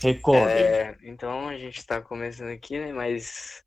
Recorda. É, então a gente tá começando aqui, né? Mais,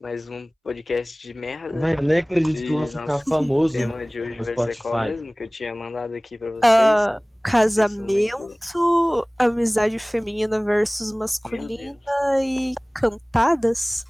mais um podcast de merda. Véi, eu nem acredito que eu vou ficar famoso. tema de hoje vai ser qual Spotify. mesmo? Que eu tinha mandado aqui pra vocês. Ah, casamento, amizade feminina versus masculina e cantadas.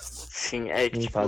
Sim, é que tipo.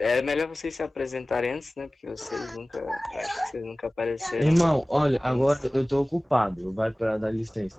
É melhor vocês se apresentarem antes, né? Porque vocês nunca. Acho que vocês nunca apareceram. Irmão, olha, agora eu tô ocupado. Vai pra dar licença.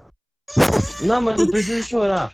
Não, mas não precisa chorar.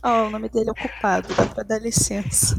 Ó, o nome dele é ocupado, dá pra dar licença.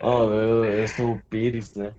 Ó, eu, eu sou o Pires, né?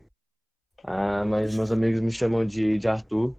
Ah, mas meus amigos me chamam de, de Arthur.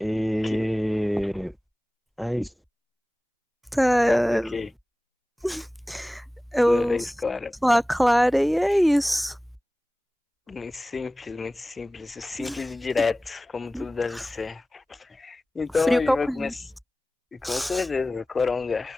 E. É isso. Tá, Ok, eu vez, claro. sou a Clara e é isso. Muito simples, muito simples. Simples e direto, como tudo deve ser. Então Frio a gente vai começar. Com certeza, coronga.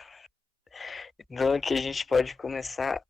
Então aqui a gente pode começar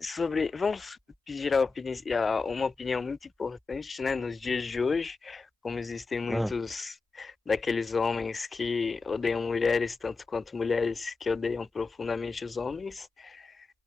sobre. Vamos pedir a opini... a- uma opinião muito importante, né? Nos dias de hoje, como existem muitos daqueles homens que odeiam mulheres tanto quanto mulheres que odeiam profundamente os homens.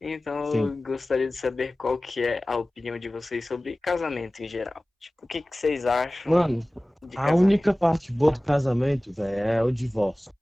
Então eu Sim. gostaria de saber qual que é a opinião de vocês sobre casamento em geral. Tipo, o que que vocês acham Mano, de a casamento? única parte boa do casamento, velho, é o divórcio.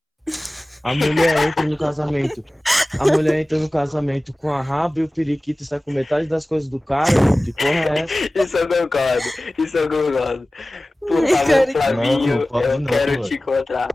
A mulher entra no casamento. A mulher entra no casamento com a raba e o periquito sai com metade das coisas do cara. Que porra é essa? Isso eu concordo, isso eu concordo. Por favor, Flavinho, eu não, quero pô. te encontrar.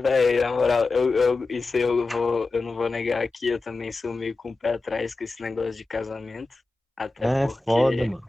Véi, na moral, eu, eu, isso eu vou, eu não vou negar aqui, eu também sou meio com o pé atrás com esse negócio de casamento. Até É porque, foda, mano.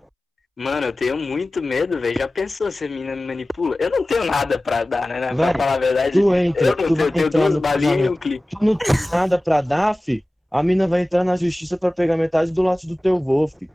mano, eu tenho muito medo, velho. Já pensou se a menina me manipula? Eu não tenho nada pra dar, né? Pra Véi, falar a verdade, entra, eu não tenho, vai eu tenho duas balinhas e um clipe. Tu não tem nada pra dar, fi. A mina vai entrar na justiça pra pegar metade do lote do teu vô, fi.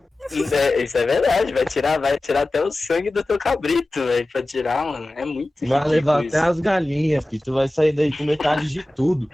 É, isso é verdade, vai tirar, vai tirar até o sangue do teu cabrito, velho, pra tirar, mano. É muito Vai levar isso. até as galinhas, fi. Tu vai sair daí com metade de tudo.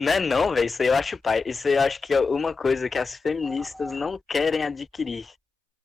Não é não, velho. Isso aí eu acho pai. Isso aí eu acho que é uma coisa que as feministas não querem adquirir.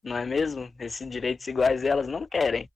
Não é mesmo? Esses direitos iguais elas não querem.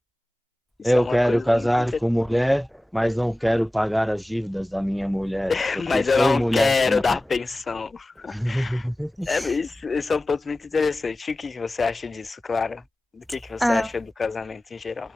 Isso é Eu uma quero casar muito- com mulher, mas não quero pagar as dívidas da minha mulher. Mas eu não mulher quero dar pensão. é, isso, isso é um ponto muito interessante. O que, que você acha disso, Clara? Do que, que você Ah. acha do casamento em geral?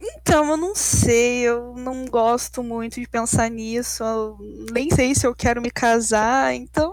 Então, eu não sei, eu não gosto muito de pensar nisso. Eu nem sei se eu quero me casar, então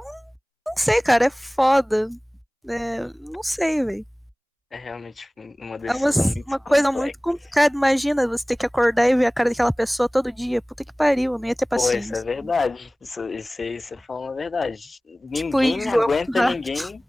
não sei, cara, é foda. É, não sei, velho. É realmente uma É decisão uma, muito uma coisa muito complicada. Imagina você ter que acordar e ver a cara daquela pessoa todo dia. Puta que pariu, eu não ia ter Pô, isso paciência. é verdade. Isso, isso aí você falou uma verdade. Tipo, Ninguém aguenta rápido. ninguém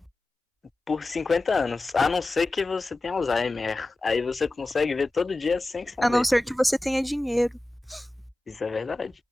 por 50 anos. A não ser que você tenha Alzheimer. Aí você consegue ver todo dia sem saber. A não ser que você tenha dinheiro. Isso é verdade.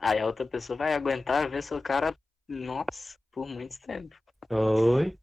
Aí a outra pessoa vai aguentar ver seu cara, nossa, por muito tempo. Oi?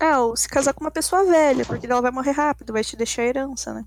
Ah, ou se casar com uma pessoa velha, porque ela vai morrer rápido, vai te deixar a herança, né?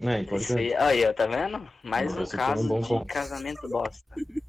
É importante. aí, ó, tá vendo? Mais Não, um você tem um caso bom de ponto. casamento bosta.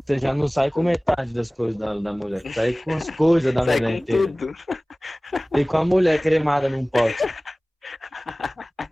Você já não sai com metade das coisas da, da mulher. Sai com as coisas da Sai mulher inteira. tudo. E com a mulher cremada num pote.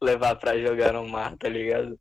Levar pra jogar no mar, tá ligado?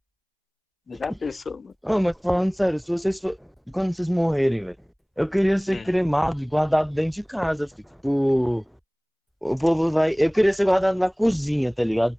Já pensou, mano? Ô, mas falando sério, se vocês for... quando vocês morrerem, velho, eu queria ser Hum. cremado e guardado dentro de casa, filho. Tipo, o povo vai. Eu queria ser guardado na cozinha, tá ligado?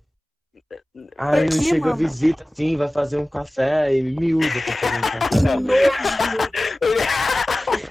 Aí quê, chega a mano? visita, assim, vai fazer um café e me usa pra fazer um café.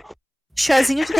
Chazinho de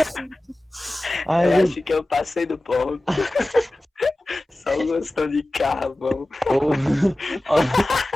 Aí Eu eu, acho que eu passei do ponto. Só gostando de carvão.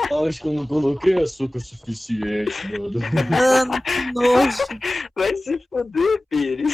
eu, acho que eu não coloquei açúcar suficiente, mano. Mano, que nojo. Vai se foder, Pires.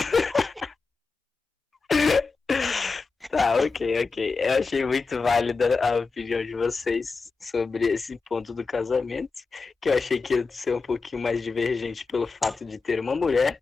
Tá, ok, ok. Eu achei muito válida a opinião de vocês sobre esse ponto do casamento, que eu achei que ia ser um pouquinho mais divergente pelo fato de ter uma mulher,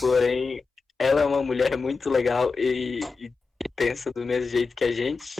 porém, ela é uma mulher muito legal e, e pensa do mesmo jeito que a gente.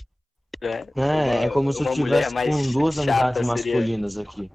Né? É, é como se eu Uma mais com duas chata amizades seria- masculinas aqui.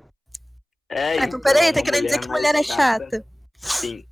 É, Ah, então peraí, tá querendo dizer que mulher é chata. Sim.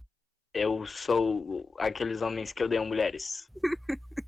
Eu sou aqueles homens que odeiam mulheres.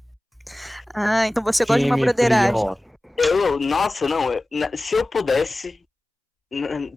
Ah, então você gosta de uma broderagem. Eu, nossa, não, eu- se eu pudesse,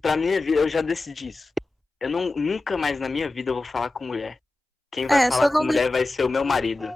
pra minha vida, eu já decidi isso. Eu não, nunca mais na minha vida eu vou falar com mulher. Quem vai É, falar com não de- mulher vai ser o meu marido.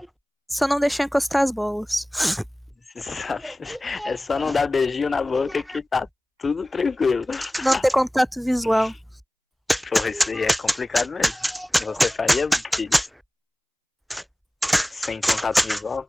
Só não deixar encostar as bolas. É só não dar beijinho na boca que tá tudo tranquilo. Não ter contato visual. Porra, isso aí é complicado mesmo. Você faria Pires? sem contato visual?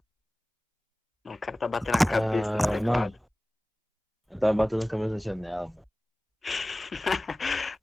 Não, o cara tá batendo a cabeça no Ah, teclado. Eu tava batendo a cabeça na janela.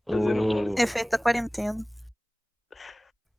O- Efeito da quarentena.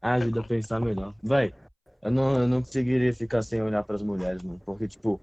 Ajuda a pensar melhor. Véi, eu não, eu não conseguiria ficar sem olhar pras mulheres, mano. Porque, tipo,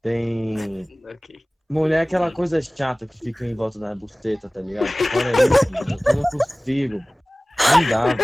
tem. Ok. Mulher é aquela coisa chata que fica em volta da buceta, tá ligado? Fora isso, mano, eu não consigo. Não dá.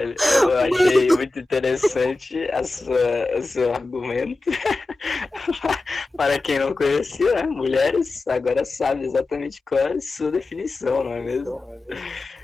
Caralho, eu achei muito interessante a sua, o seu argumento. Para quem não conhecia, né, mulheres agora sabe exatamente qual é a sua definição, não é mesmo?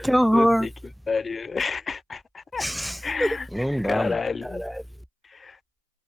Que horror. Que pariu. Não dá. Caralho.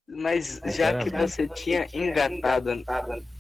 Mas já que você tinha engatado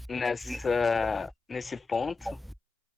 nessa, nesse ponto,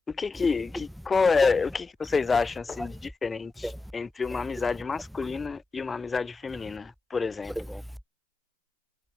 o que que, que qual é, o que que vocês acham assim de diferente entre uma amizade masculina e uma amizade feminina, por exemplo?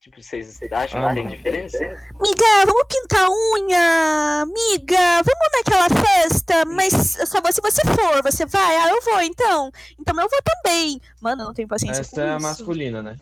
Tipo, vocês acham Ah, que tem diferença? Miga, vamos pintar unha! Miga, vamos naquela festa? Mas só se você for, você vai? Ah, eu vou então. Então eu vou também. Mano, eu não tenho paciência Essa com é isso. masculina, né?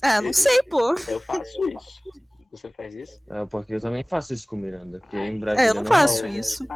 Ah, não sei, pô. Eu faço isso. Você faz isso? É, porque eu também faço isso com Miranda. Porque em Brasília É, eu não faço isso.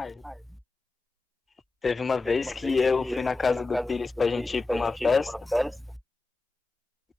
Teve uma vez que eu fui na casa do Pires pra gente ir pra uma festa.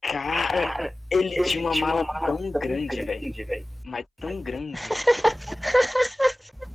Cara, ele tinha uma mala tão grande, velho. Mas tão grande.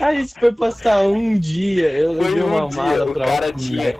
A gente foi passar um dia, eu Foi levei um uma dia, mala o pra cara um tinha-.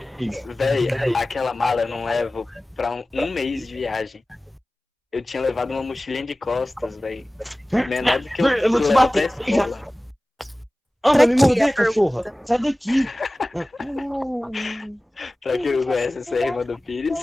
Véi, aquela mala eu não levo pra um, um mês de viagem. Eu tinha levado uma mochilinha de costas, velho. Menor do que eu, Eu vou te bater. Ah, vai me a morder, cachorra! Sai daqui! Pra quem não conhece essa irmã do Pires.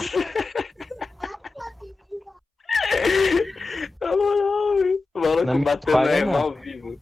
Na moral. O maluco bateu na irmã ao vivo.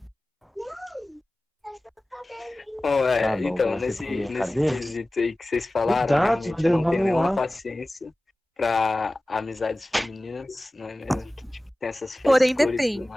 Bom, é, Tá bom, então, nesse, nesse quesito aí que vocês falaram, Cuidado, realmente eu não no nenhuma paciência pra amizades femininas, não é mesmo? Que tipo, tem essas Porém, depende.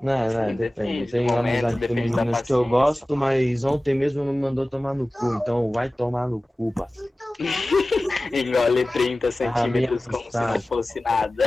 Não, não, depende depende. do Tem momento, amizade depende femininas que eu gosto, mas ontem mesmo me mandou tomar no cu, então vai tomar no cu, parceiro. Engole 30 centímetros minha como se não fosse nada.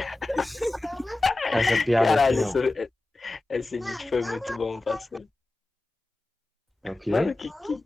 Essa piada Caralho, aqui, não. isso, esse vídeo foi muito bom, parceiro. É o quê? Mano, que, que...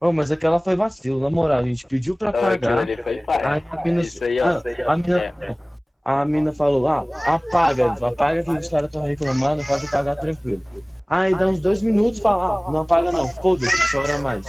Oh, mas aquela foi vacilo, na moral, a gente pediu pra pagar. Aí a mina, Isso aí, ó. isso aí, ó. a mina, É. a mina falou, ah, apaga, apaga que os caras estão reclamando, pode pagar tranquilo. Aí dá uns dois minutos e fala, ah, não apaga não, foda-se, chora mais.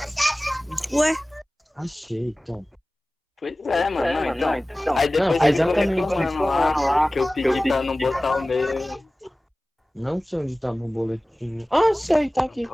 Ué, Achei, então. Pois é, mano. Não, então, Aí depois Não, exatamente reclamando lá que eu pedi pra não botar o meu. Não sei onde tá meu boletim. Ah, sei, tá aqui.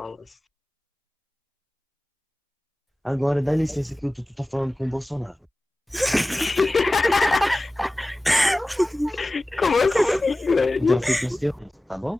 Agora dá licença que o Tutu tá falando com o Bolsonaro. Como assim, velho? Então fica em silêncio, tá bom?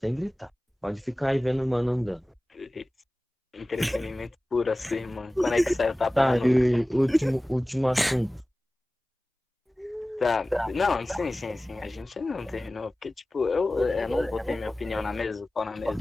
Sem gritar. Pode ficar aí vendo o mano andando. Entretenimento puro assim, irmão. Quando é que sai o tapa Tá, nuca? e último, último assunto. Tá, não, sim, sim, sim. A gente não terminou. Porque, tipo, eu, eu não botei minha opinião na mesa, pau na mesa.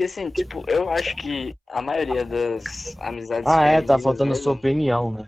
Porque, assim, tipo, eu acho que a maioria das amizades. Ah, é, tá faltando a sua opinião, né?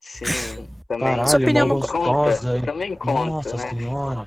Sim, também. Caralho, Sua opinião não gostosa. conta. Também conta, Nossa né? senhora. O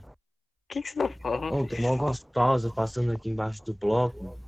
que, que você tá falando? Tem mó gostosa passando aqui embaixo do bloco. mano.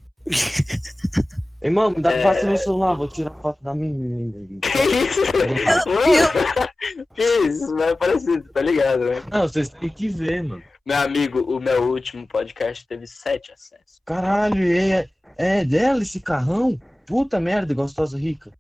Irmão, me dá É. passa meu celular, vou tirar foto da menina. Que isso? Que isso? Vai aparecer, tá ligado, né? Não, vocês têm que ver, mano. Meu amigo, o meu último podcast teve sete acessos. Caralho, é, é dela esse carrão? Puta merda, gostosa rica.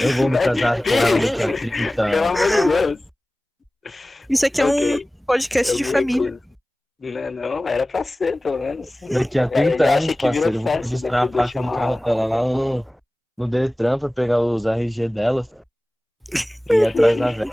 Eu vou me casar com ela a 30 Pelo amor de Deus. isso aqui é um Ok, podcast eu de família. Não, não, era pra ser, pelo menos. Daqui a Ele 30 acha anos, parceiro, eu vou festa registrar a depois placa do no carro dela lá no, no Detran pra pegar os RG dela. E ir atrás da velha.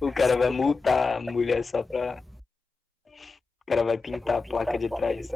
O cara vai multar a mulher só pra. O cara vai pintar a placa de trás.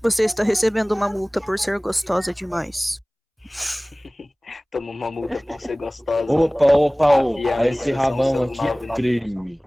Você está recebendo uma multa por ser gostosa demais. Toma uma multa por ser gostosa. Opa, opa, opa. A Esse rabão aqui é crime.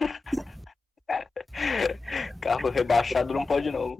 Carro rebaixado não pode não.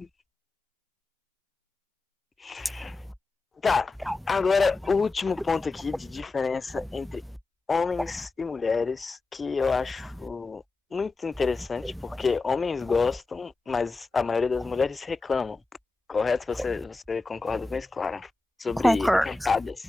Tá, agora o último ponto aqui de diferença entre homens e mulheres que eu acho muito interessante, porque homens gostam, mas a maioria das mulheres reclamam. Correto? Você, você concorda com isso, Clara? Sobre Concordo. cantadas.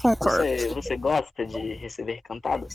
Concordo. Você, você gosta de receber cantadas?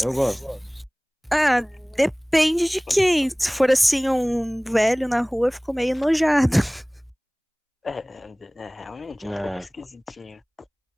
Eu gosto. Ah, depende de quem. Se for assim um velho na rua, eu fico meio enojado. É, é realmente, é pouco esquisitinho.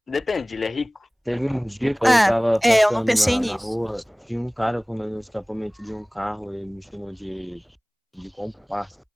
Depende, ele é rico. Teve um dia que eu Ah, tava é, eu não passando pensei na, na nisso. rua, tinha um cara comendo no escapamento de um carro, ele me chamou de, de comparsa.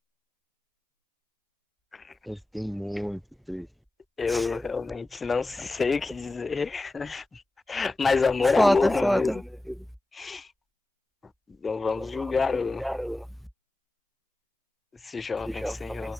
Eu fiquei muito triste. Eu realmente não sei o que dizer. Mas amor é Foda, amor, foda. né? Não vamos julgar o... esse jovem senhor.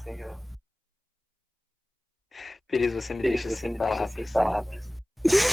Pires, você me deixa sem palavras.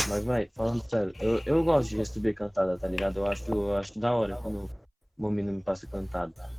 Mas vai, falando sério, eu, eu gosto de receber cantada, tá ligado? Eu acho, eu acho da hora quando uma menina me passa cantada.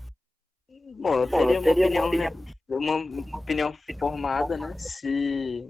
Bom, eu teria, uma, opinião, né? uma opinião formada, né? Se,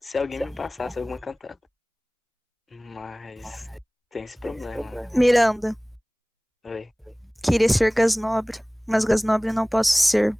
se alguém me passasse alguma cantada. Mas tem esse problema. né? Miranda, Oi. queria ser gás nobre, mas gás nobre não posso ser.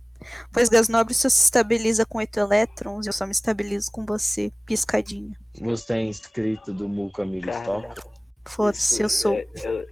Pois gás nobre só se estabiliza com oito elétrons e eu só me estabilizo com você, piscadinha. Você é inscrito do Muca Stop? Foda-se, eu sou. Eu, eu,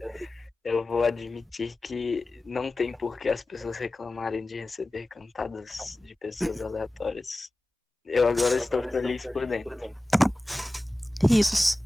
eu vou admitir que não tem por que as pessoas reclamarem de receber cantadas de pessoas aleatórias. Eu agora estou feliz por dentro. Risos.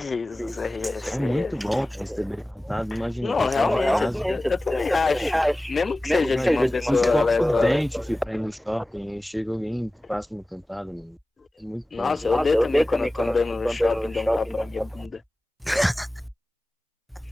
Jesus, RS. É muito bom receber cantada, imagina. Não, realmente, eu, também acho. Mesmo que seja de uma Eu pessoa fico aleatória. contente filho, pra ir no shopping e chega alguém e passa uma cantada, mano. É muito. Nossa, eu odeio também quando eu tô andando no shopping e dou um tapa na minha bunda.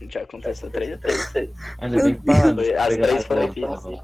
Já aconteceu três vezes. Ainda bem que Foi- As três foram tá bom.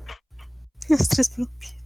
Os três vampiros.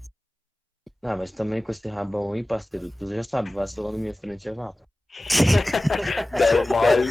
Ah, mas também com esse rabão aí, parceiro, tu já sabe, vacilou na minha frente é val. Deu mole.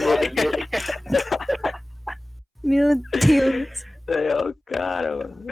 Meu Deus. É o cara, mano.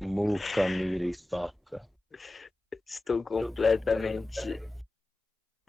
Muca, mira e soca. Estou completamente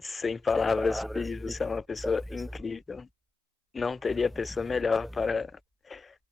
sem palavras. Pires, você é uma pessoa incrível. Não teria pessoa melhor para,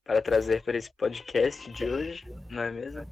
para trazer para esse podcast de hoje, não é mesmo?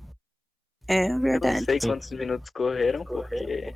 É Eu não verdade. sei quantos minutos correram, porque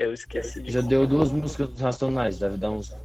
eu esqueci de Já deu duas músicas dos Racionais, deve dar uns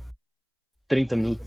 30 minutos.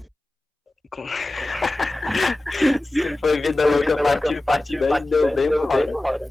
Se foi vida louca, parte 10, deu bem uma hora.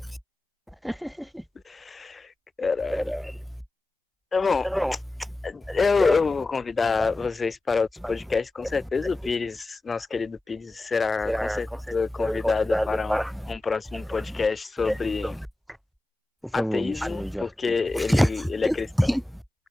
Caralho. Tá bom, eu, eu vou convidar vocês para outros podcasts, com certeza o Pires, nosso querido Pires, será com certeza convidado para um, um próximo podcast sobre Por favor, ateísmo, porque ele, ele é cristão.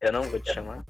Eu não vou te chamar.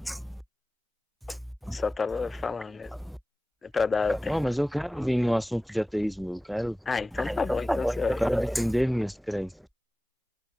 Só tava falando mesmo. É pra dar tempo. Oh, mas eu quero vir no assunto de ateísmo, eu quero, Ah, então tá bom, então você eu quero defender minhas crenças.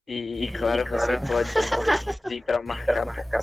E, e claro, você pode vir pra marcar, marcar,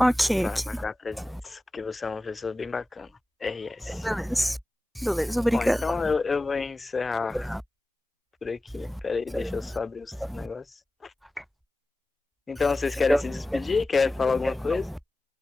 Ok, pra ok. marcar presença. Porque você é uma pessoa bem bacana. RS. Beleza. Beleza, Bom, obrigada. então eu, eu vou encerrar por aqui. Pera aí, deixa eu só abrir os negócios. Então, vocês querem se despedir? Querem falar alguma coisa?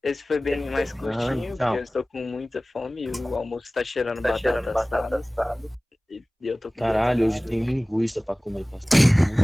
Esse foi bem mais curtinho, tchau. porque eu estou com muita fome e o almoço tá cheirando batata assada. E e eu tô com Caralho, hoje tem linguiça pra comer,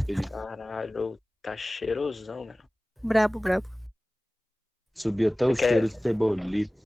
feliz. Caralho, tá cheirosão, mano. Brabo, brabo. Subiu até o cheiro de cebolito.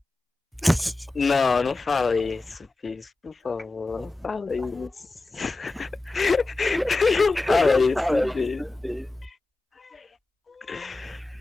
Não, não fala isso, Pis. Por favor, não fala isso. não fala isso, Pis.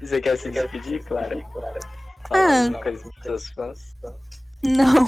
Você quer se despedir, Clara? Falar Ah. alguma coisa pros seus fãs? Não.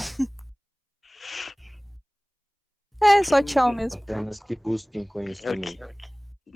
É, só tchau mesmo. Apenas que busquem conhecimento. ok.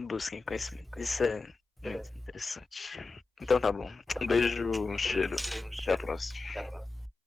Busquem conhecimento. Isso é muito interessante. Então tá bom. Um beijo, um cheiro. Até a próxima.